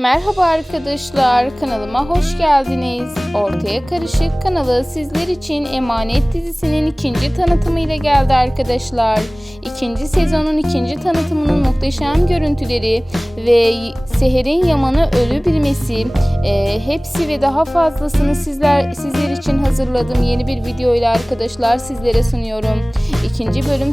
Merhaba arkadaşlar, kanalıma hoş geldiniz. Ortaya Karışık kanalı sizler için Emanet dizisinin ikinci tanıtımıyla geldi arkadaşlar. İkinci sezonun ikinci tanıtımının muhteşem görüntüleri ve Seher'in Yaman'ı ölü bilmesi, e, hepsi ve daha fazlasını sizler sizler için hazırladığım yeni bir video ile arkadaşlar sizlere sunuyorum. İkinci bölüm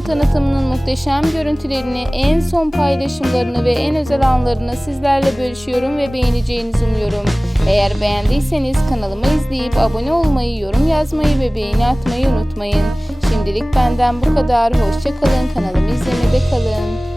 tanıtımının muhteşem görüntülerini, en son paylaşımlarını ve en özel anlarını sizlerle bölüşüyorum ve beğeneceğinizi umuyorum. Eğer beğendiyseniz kanalımı izleyip abone olmayı, yorum yazmayı ve beğeni atmayı unutmayın. Şimdilik benden bu kadar. Hoşçakalın. Kanalımı izlemede kalın.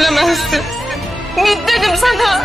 ölemezsin. Git dedim sana.